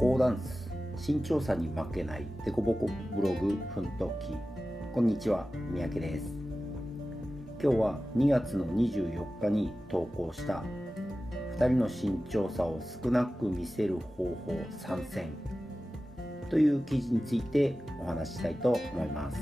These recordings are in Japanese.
交ダンス身長差に負けないデコボコブログ奮闘記。こんにちは三宅です。今日は2月の24日に投稿した2人の身長差を少なく見せる方法参戦という記事についてお話ししたいと思います。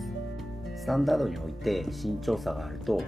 スタンダードにおいて身長差があると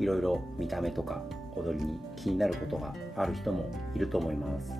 いろいろ見た目とか踊りに気になることがある人もいると思います。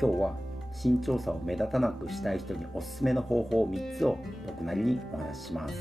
今日は身長差を目立たなくしたい人におすすめの方法3つを僕なりにお話しします。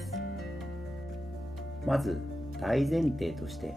まず大前提として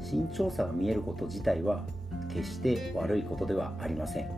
身長差が見えること自体は決して悪いことではありません。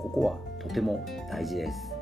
ここはとても大事です。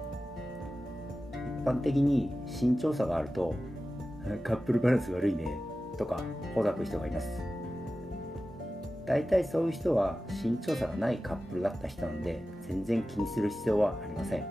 一般的に身長差があるとカップルバランス悪いねとかほざく人がいます。大体そういう人は身長差がないカップルだった人なんで全然気にする必要はありません。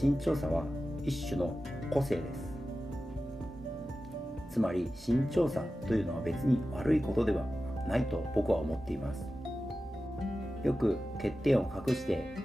身長差は一種の個性です。つまり身長差というのは別に悪いことではないと僕は思っています。よく欠点を隠して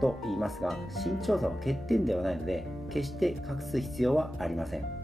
と言いますが身長差は欠点ではないので決して隠す必要はありません。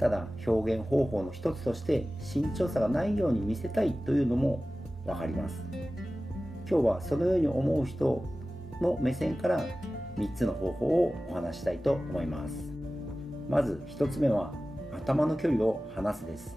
ただ表現方法の一つとして身長差がないように見せたいというのも分かります。今日はそのように思う人の目線から3つの方法をお話したいと思います。まず1つ目は頭の距離を離すです。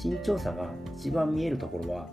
身長差が一番見えるところは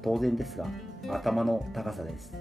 当然ですが頭の高さです。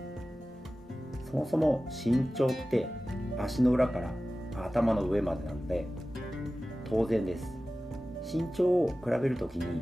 そもそも身長って足の裏から頭の上までなので当然です。身長を比べる時に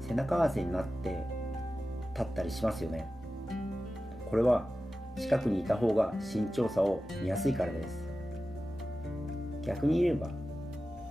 背中合わせになって立ったりしますよね。これは近くにいた方が身長差を見やすいからです。逆に言えば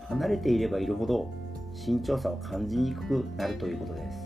離れていればいるほど身長差を感じにくくなるということです。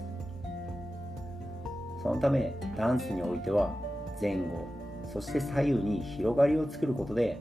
そのためダンスにおいては前後そして左右に広がりを作ることで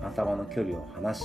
頭の距離を離し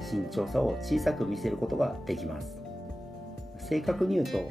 身長差を小さく見せることができます。正確に言うと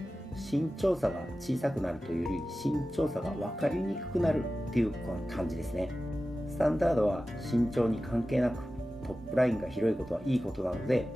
身長差が小さくなるというより身長差が分かりにくくなるっていう感じですね。スタンダードは身長に関係なくトップラインが広いことはいいことなので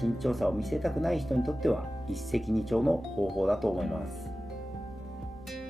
身長差を見せたくない人にとっては一石二鳥の方法だと思います。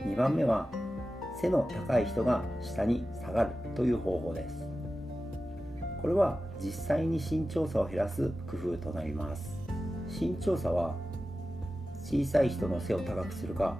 2番目は背の高い人が下に下がるという方法です。これは実際に身長差を減らす工夫となります。身長差は小さい人の背を高くするか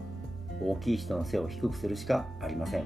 大きい人の背を低くするしかありません。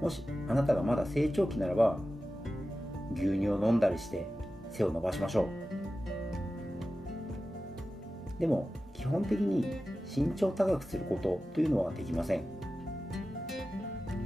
もしあなたがまだ成長期ならば牛乳を飲んだりして背を伸ばしましょう。でも基本的に身長を高くすることというのはできません。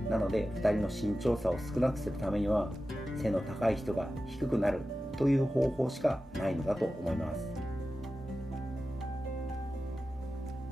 なので2人の身長差を少なくするためには背の高い人が低くなるという方法しかないのだと思います。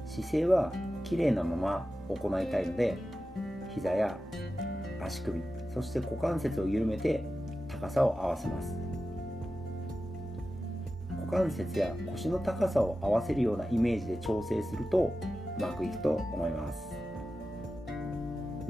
姿勢は綺麗なまま行いたいので膝や足首そして股関節を緩めて高さを合わせます。股関節や腰の高さを合わせるようなイメージで調整するとうまくいくと思います。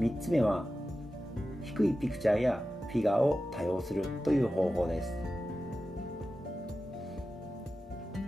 3つ目は低いピクチャーやフィガーを多用するという方法です。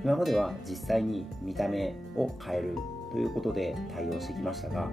今までは実際に見た目を変えるということで対応してきましたが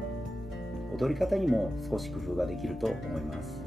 踊り方にも少し工夫ができると思います。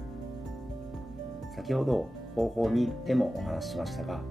先ほど方法2でもお話ししましたが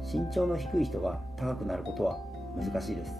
身長の低い人が高くなることは難しいです。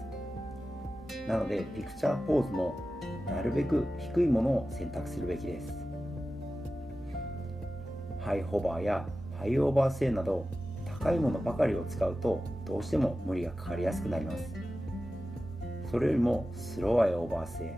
なのでピクチャーポーズもなるべく低いものを選択するべきです。ハイホバーやハイオーバー性など高いものばかりを使うとどうしても無理がかかりやすくなります。それよりもスローアイオーバー性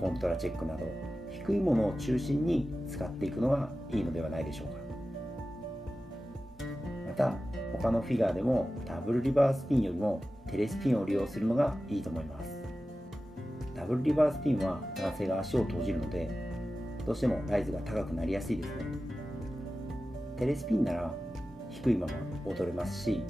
コントラチェックなど低いものを中心に使っていくのがいいのではないでしょうか。また他のフィガーでもダブルリバースピンよりもテレスピンを利用するのがいいと思います。ダブルリバースピンは男性が足を閉じるのでどうしてもライズが高くなりやすいですね。テレスピンなら低いまま踊れますし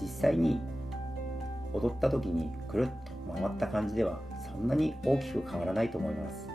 実際に踊った時にくるっと回った感じではそんなに大きく変わらないと思います。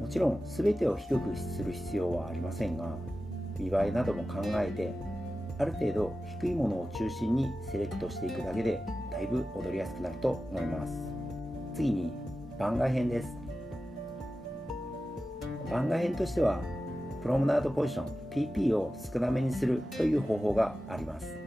もちろん全てを低くする必要はありませんが見栄えなども考えてある程度低いものを中心にセレクトしていくだけでだいぶ踊りやすくなると思います。次に番外編です。番外編としてはプロムナードポジション PP を少なめにするという方法があります。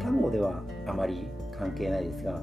単語ではあまり関係ないですが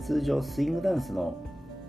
通常スイングダンスの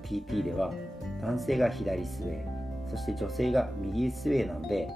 PP では男性が左スウェーそして女性が右スウェーなので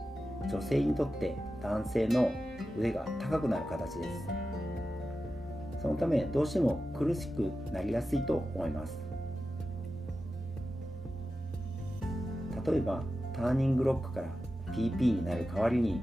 女性にとって男性の腕が高くなる形です。そのためどうしても苦しくなりやすいと思います。例えばターニングロックから PP になる代わりに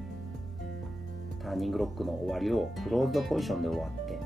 ターニングロックの終わりをクローズドポジションで終わって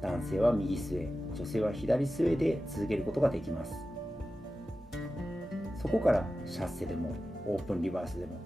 男性は右スウェー女性は左スウェーで続けることができます。そこからシャッセでもオープンリバースでも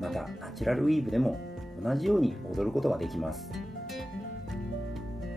またナチュラルウィーブでも同じように踊ることができます。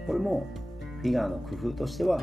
これもフィガーの工夫としては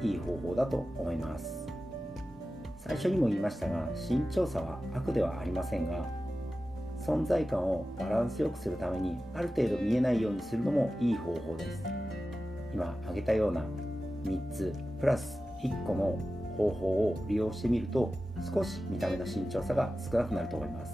いい方法だと思います。最初にも言いましたが身長差は悪ではありませんが存在感をバランスよくするためにある程度見えないようにするのもいい方法です。今挙げたような3つプラス1個の方法を利用してみると少し見た目の身長差が少なくなると思います。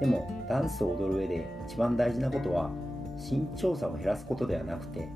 でもダンスを踊る上で一番大事なことは身長差を減らすことではなくて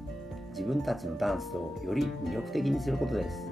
自分たちのダンスをより魅力的にすることです。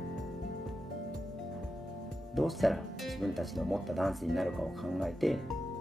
どうしたら自分たちの思ったダンスになるかを考えて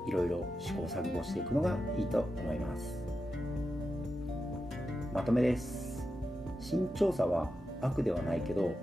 いろいろ試行錯誤していくのがいいと思います。まとめです。身長差は悪ではないけど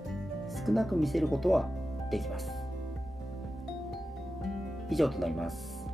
少なく見せることはできます。以上となります。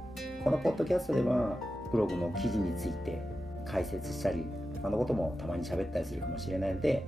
このポッドキャストではブログの記事について解説したり他のこともたまに喋ったりするかもしれないので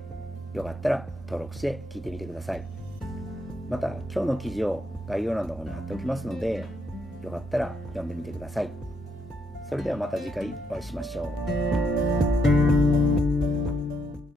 よかったら登録して聞いてみてください。また今日の記事を概要欄の方に貼っておきますのでよかったら読んでみてください。それではまた次回お会いしましょう。